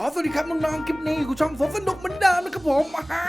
ขอสวัสดีครับน้องๆคลิปนี้กูช่องสนุกเหมือนเดิมนะครับผมอ่า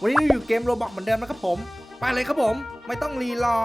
วันนี้เราอยู่เกมโรบอกเหมือนเดิมนะครับผม ไปเลยครับผม ไม่ต้องรีรอ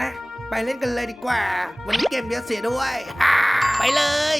นะ ไปเล่นกันเลยดีกว่า วันนี้เกมเดียวเสียด้วยอ่าไปเลย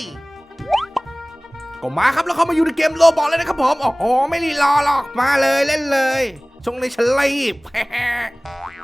ก็มาครับแล้วเขามาอยู่ในเกมโรบอกเลยนะครับผมโอ้โหไม่รีรอหรอกมาเลยเล่นเลยช่วงนี้ฉันรีบ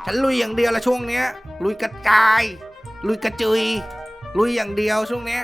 ฉันลุยอย่างเดียวละช่วงเนี้ย ลุยกระจาย ลุยกระจุย ลุยอย่างเดียวช่วงเนี้ย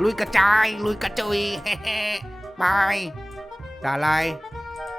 ลุยกระจาย ลุยกระจุยไปด่าอะไร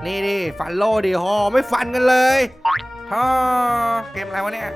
นี่ดิฟันโลดิฮอไม่ฟันกันเลยฮอเกมอะไรวะเนี่ย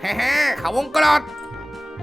แฮ่เขาวงกลด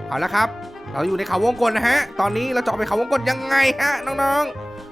เอาละครับ เราอยู่ในเขาวงกลนะฮะ ตอนนี้เราจะอไปเขาวงกลยังไงฮะน้อง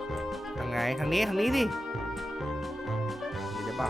ๆทางไงทางนี้ทางนี้สิเดี๋ยวเปล่า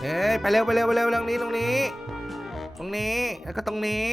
เฮ้ยไปเร็วไปเร็วไปเร็วตรงนี้ตรงนี้ ตรงนี้แล้วก็ตรงนี้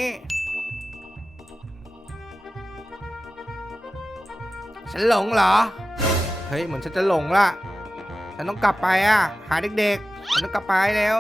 ฉันหลงเหรอ เฮ้ยเหมือนฉันจะหลงละฉันต้องกลับไปอะ หาเด็กๆ ฉันต้องกลับไปเร็ว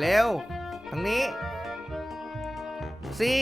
เร็วทางนี้สิ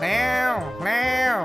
แล้วแล้ว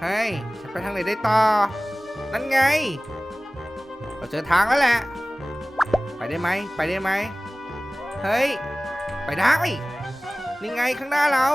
เฮ้ยฉันไปทางไหนได้ต่อ นั่นไง เราเจอทางแล้วแหละ ไปได้ไหม ไปได้ไหม เฮ้ย ไปได้ นี่ไงข้างหน้าเรา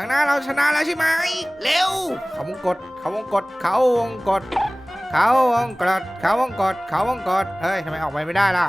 ข้างหน้าเราชนะแล้วใช่ไหมเร็ว เขาวงกดเขาวงกดเขาวงกดเขาวงกดเขาวงกดเขาวงกดเฮ้ยทำไมออกไปไม่ได้ล่ะ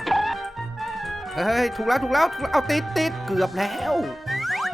เฮ้ยถูกแล้วถูกแล้วถูกแล้วเอาติดติดเกือบแล้ว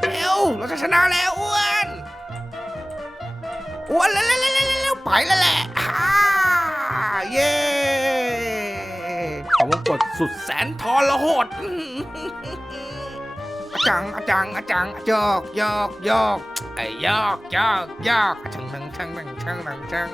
เร็วเราจะชนะแล้วอ้วนอ้วนเร็วเร็วเร็วเร็วเร็วไปแล้วแหละอ่าเย้เขาวงกดสุดแสนทรหด อาจังอาจังอาจังยอกยอกยอกไอ้ยอกยอกยอกชังชังชังชังชังชัง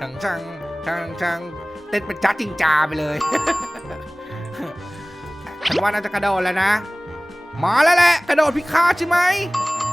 ชังชังชังชังชังเต้นเป็นจ้าจริงจาไปเลยฉันว่าน่าจะกระโดดแล้วนะมาแล้วแหละกระโดดพิฆาตใช่ไหม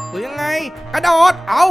หรือยังไง กระโดดเอา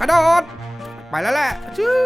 กระโดดไปแล้วแหละชื่อ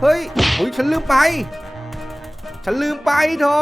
เฮ้ยเฮ้ยฉันลืมไป ฉันลืมไปโธ่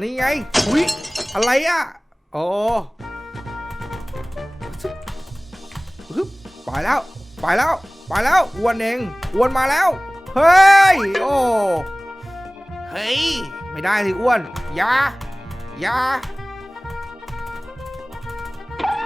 นี่ไงอุ้ย อะไรอะโอ้ฮึบไปแล้ว ไปแล้ว ไปแล้วอ้วนเองอ้วนมาแล้ว เฮ้ย โอ้ เฮ้ย ไม่ได้สิอ้วน อยาอยา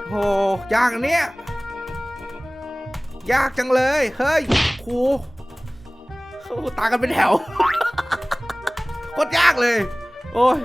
โหยากอันเนี้ยยากจังเลย เฮ้ยครูโอ้ตากันเป็นแถวโคตรยากเลย โอ้ย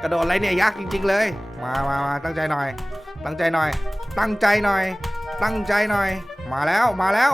กระโดดอะไรเนี่ยยากจริง ๆ เลย มามามาตั้งใจหน่อย ตั้งใจหน่อย ตั้งใจหน่อย ตั้งใจหน่อย มาแล้วมาแล้ว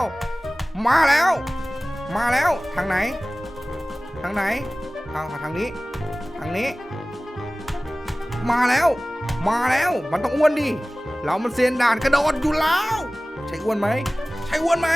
มาแล้ว มาแล้วทางไหน ทางไหนเอาทางนี้ ทางนี้ มาแล้ว มาแล้วมันต้องอ้วนดิเรามันเซียนด่านกระโดดอยู่แล้ว ใช่อ้วนไหมใช่อ้วนไหม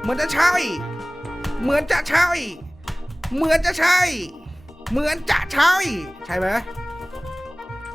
เหมือนจะใช่ เหมือนจะใช่ เหมือนจะใช่ เหมือนจะใช่ ใช่ไหม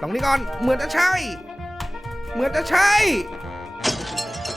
ลองนี้ก่อน เหมือนจะใช่ เหมือนจะใช่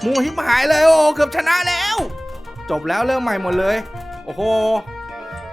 มูหิมหายเลยโอ้เกือบชนะแล้ว จบแล้วเริ่มใหม่หมดเลย โอ้โห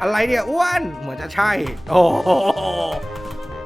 อะไรเนี่ยอ้วน เหมือนจะใช่ โอ้โห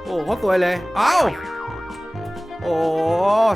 โอ้โหเขาสวเลย เอ้า โอ้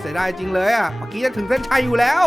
เสียดายจริงเลยอะ เมื่อกี้จะถึงเส้นชัยอยู่แล้ว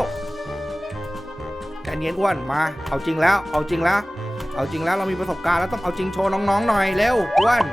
ใจเนียนอ้วนมา เอาจริงแล้ว เอาจริงแล้ว เอาจริงแล้วเรามีประสบการณ์แล้วต้องเอาจริงโชว์น้องๆหน่อยเร็วอ้วน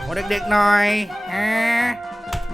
โอ้เด็กๆหน่อยอ่า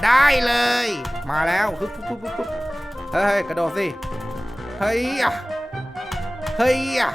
ได้เลย มาแล้วปึ๊บปึ๊บปึ๊บปึ๊บเฮ้ยกระโดดสิเฮ้ยอะเฮ้ยอะ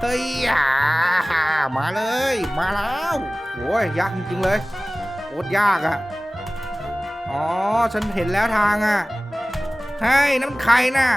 เฮ้ยอะมาเลย มาแล้วโอ้ยยากจริงๆเลยโคตรยากอะอ๋อฉันเห็นแล้วทางอะเฮ้ยน้ำใครน่ะ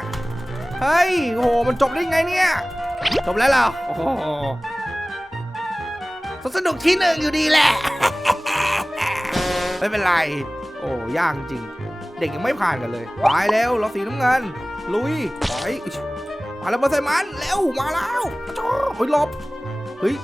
เฮ้ยโอ้โหมันจบได้ไงเนี่ยจบแล้วเหรอโอ้โห สนุกที่หนึ่งอยู่ดีแหละ ไม่เป็นไร โอ้ยากจริง เด็กยังไม่ผ่านกันเลย ไปเร็วเราสีน้ำเงิน ลุยไปมาแล้วมาใส่มันเร็วมาแล้วจ้าโอ้ยหลบเฮ้ย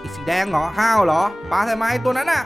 อีสีแดงเหรอห้าวเหรอปลาใส่ไม้ตัวนั้นน่ะ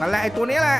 นั่นแหละไอ้ตัวนี้แหละ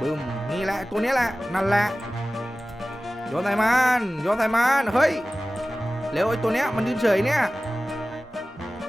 บึ้มนี่แหละตัวนี้แหละนั่นแหละโยนใส่มันโยนใส่มันเฮ้ยเร็วไอ้ตัวเนี้ยมันยืนเฉยเนี่ย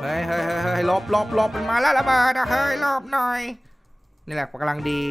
เฮ้ยเฮ้ยเฮ้ยเฮ้ยหลบลบลบมันมาแล้วระเบิดอะเฮ้ยลบหน่อยนี่แหละกำลังดี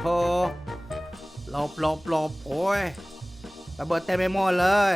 โธหลบลบลบโอ้ยระเบิดเต็มไปหมดเลย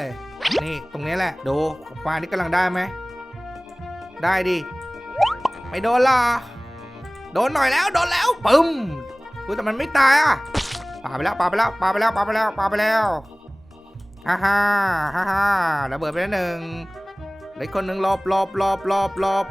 นี่ตรงนี้แหละดูปลานี่กำลังได้ไหมได้ดิไม่โดนล่ะโดนหน่อยแล้วโดนแล้วปึ้มกูแต่มันไม่ตายอะปาไปแล้วปาไปแล้วปาไปแล้วปาไปแล้วปาไปแล้วฮ่าฮ่าฮ่าฮ่าระเบิดไปแล้วหนึ่ง เหลืออกคนหนึ่งหลบหลบหลบหลบหลบ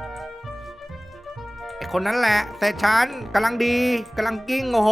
ไอคนนั้นแหละ แต่ฉันกำลังดีกำลังกิ้งโอ้โห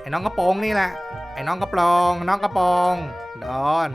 ไอ้น้องกระโปรงนี่แหละ ไอ้น้องกระโปรงน้องกระโปรงดอน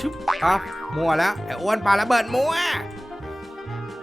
ชึบอะมัวแล้วไอ้อ้วนปาระเบิดมัว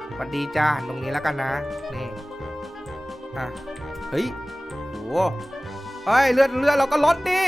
สวัสดีจ้าตรงนี้แล้วกันนะนี่อะเฮ้ยโหเฮ้ยเลือดเลือดเราก็ลดดิ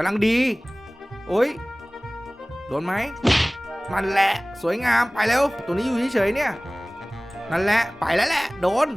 กำลังดี โอ้ย โดนไหมนั่นแหละ สวยงาม ไปแล้ว ตัวนี้อยู่เฉยๆเนี่ย นั่นแหละ ไปแล้วแหละ โดน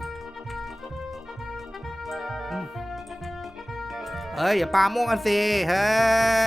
เฮ้ย อย่าปาม่วงกันสิ เฮ้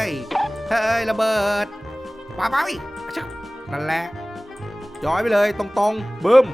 ย เฮ้ย ระเบิดปาไปอะชะนั่นแหละ ย้อยไปเลย ตรงๆบึ้ม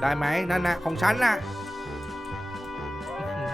ได้ไหมนั่นนะของฉันน่ะ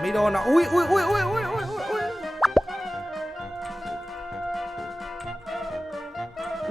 ไม่โดนอะอุ้ยอุ้ยอุ้ยอุ้ยอุ้ยอุ้ยอุ้ย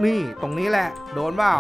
นี่ตรงนี้แหละ โดนเปล่า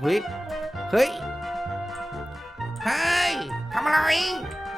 เฮ้ยเฮ้ยเฮ้ยทำอะไร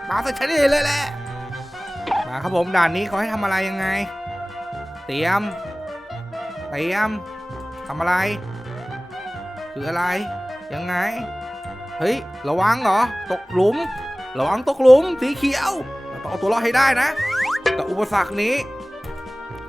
ปาใส่ฉันเองเลยแหละมาครับผมด่านนี้เขาให้ทำอะไรยังไง เตรียม เตรียมทำอะไร คืออะไรยังไง เฮ้ย ระวังเหรอ ตกหลุม ระวังตกหลุมสีเขียวต้องเอาตัวรอดให้ได้นะ กับอุปสรรคนี้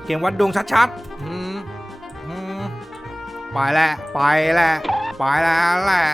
เกมวัดดวงชัดๆไปแล้วไปแล้วไปแล้วแหละ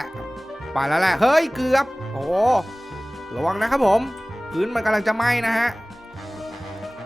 ไปแล้วแหละเฮ้ยเกือบ โอ้ระวังนะครับผมพื้นมันกำลังจะไหม้นะฮะ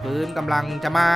พื้นกำลังจะไหม้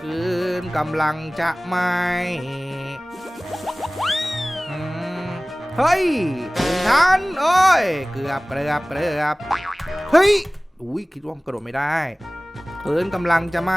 พื้นกำลังจะไหม้ เฮ้ยถึงทันโอ้ย เกือบเกือบเกือบเฮ้ย อุ้ยคิดว่ามันกระโดดไม่ได้พื้นกำลังจะไหม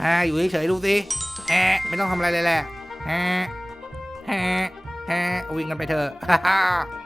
อ่าอยู่เฉยๆดูสิแฮะไม่ต้องทำอะไรเลยแหละแฮะแฮะแฮะวิ่งกันไปเถอะฮ่า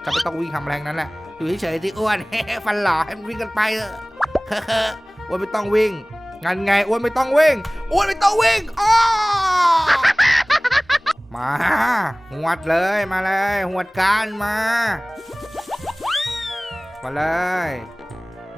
จะไม่ต้องวิ่งทำแรงนั้นแหละ อยู่เฉยๆที่อ้วนฟันหล่อให้มันวิ่งกันไปเถอะเฮ้ออ้วนไม่ต้องวิ่ง งั้นไงอ้วนไม่ต้องวิ่ง อ้วนไม่ต้องวิ่งอ้อ มาหวดเลยมาเลยหวดการมา มาเลย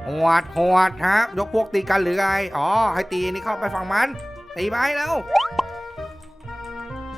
หวดหวดครับ ยกพวกตีกันหรือไงอ๋อให้ตีนี่เข้าไปฝั่งมันตีไปแล้ว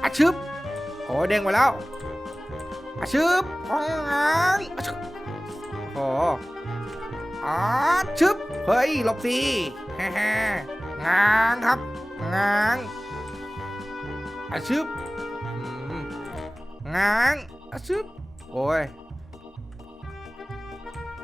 อาชึบโอ้ยเด้งไปแล้วอาชึบพองอาชึบโอ้อาชึบเฮ้ยหลบสิแฮ่ๆงางครับงางอาชึบางอาชึบโอ้ย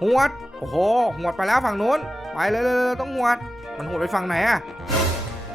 หวด โอ้โหหวดไปแล้วฝั่งนู้น ไปเลยเลยต้องหวด มันหวดไปฝั่งไหนอะ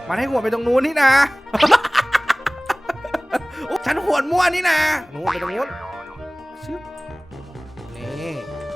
มันให้หวดไปตรงนู้นนี่นะฉันหวดมั่วนี่นะหวดไปตรงนู้นชึบนี่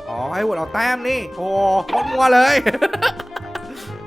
อ๋อให้หวดเอาแต้มนี่โอ้โคตรมั่วเลย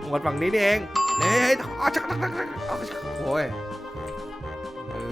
หวดฝั่งนี้นี่เองนี่อ๋อชักชักชักชักอ๋อชักโอ้ย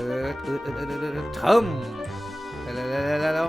อเออเออเออเออเทิมเร็วเร็วเร็ว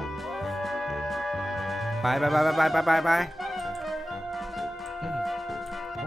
ไปไปไปไปไปไปไป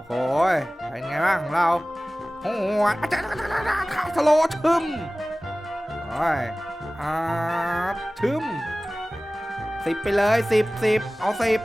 โอ้ยเป็นไงบ้างของเราโอ้ยอาจารย์สโลทึมโอ้ยอาทึมสิบไปเลยสิบสิบเอาสิบ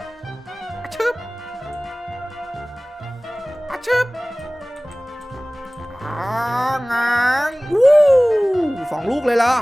สองลูกเลยเหรอ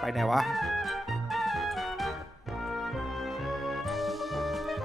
ไปไหนวะ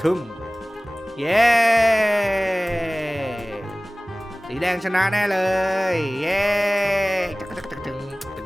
ทึมเย้สีแดงชนะแน่เลย เย้จักจึงจักจึง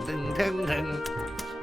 ตึงตึงตึง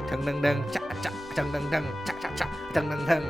ตึงตึงตึงจักจักจึงตึงตึงจักจักจักตึงตึงตึง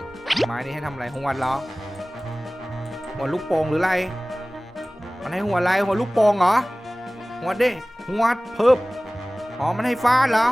ไม้นี้ให้ทำอะไรหงววันเหรอหัวลูกโป่งหรือไร มันให้หัวอะไรหัวลูกโป่งเหรอหัวดิหัวเพิ่ม อ๋อ มันให้ฟาดเหรอ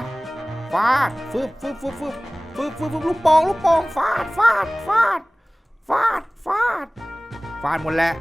ฟาดฟึบฟึบฟึบฟึบฟึบฟึบฟึบลูกโป่งลูกโป่งฟาดฟาดฟาดฟาดฟาดฟาดหมดแหละ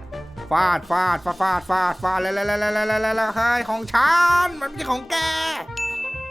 ฟฟาดฟาดฟาดฟาดฟาดฟาดเลยเลยเลยเลยเลยเลยเลยเฮ้ยของฉันมันไม่ใช่ของแก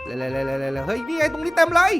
เลยเลยเลยเลยเลยเฮ้ยนี่ไงตรงนี้เต็มเลย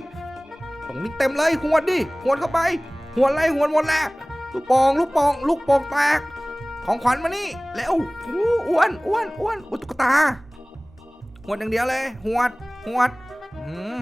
ตรงนี้เต็มเลยหวดดิหวดเข้าไปหวดอะไรหวดหมดแล้วลูกป่งลูกป่งลูกป่งแตก ของขวัญมานี่เร็วอู้อ้วนอ้วนอ้วนอ้วนตุ๊กตา หวดอย่างเดียวเลยหวดหวดอืม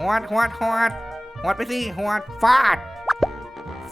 หวดหวดหวดหวดไปสิหวดฟาด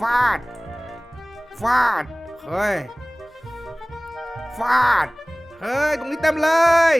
ฟาด ฟาด เฮ้ย ฟาด เฮ้ย ตรงนี้เต็มเลย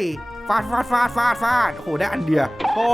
ฟาดฟาดฟาดฟาดฟาดโอ้โห ได้อันเดียวโอ้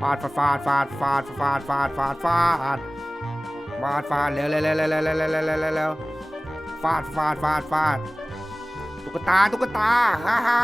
ฟาดฟาดฟาดฟาดฟาดฟาดฟาดฟาดฟาดฟาดฟาดเร็วเร็วเร็วเร็วเร็วเร็วเร็วเร็วเร็วฟาดฟาดฟาดฟาด กตาตุ๊กตาฮ่าฮ่า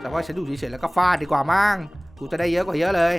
แต่ว่าฉันอยู่เฉยๆแล้วก็ฟาดดีกว่ามั้งกูจะได้เยอะกว่าเยอะเลย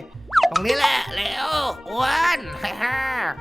ตรงนี้แหละเร็วอ้วนฮ่าฮ่า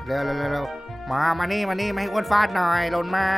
เร็วเร็วเร็วมามานี่มานี่มาให้อ้วนฟาดหน่อยหล่นมา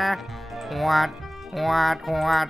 หวดหวดหวด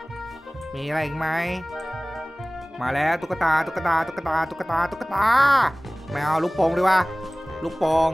มีอะไรอีกไหมมาแล้วตุ๊กตาตุ๊กตาตุ๊กตาตุ๊กตาตุ๊กตาไม่เอาลูกโป่งดีว่าลูกโป่ง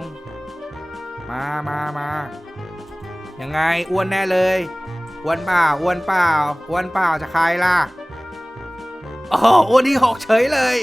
มามามายังไงอ้วนแน่เลย อ้วนเปล่าอ้วนเปล่าอ้วนเปล่าจะใครล่ะโอ้โหอ้วนที่หกเฉยเลย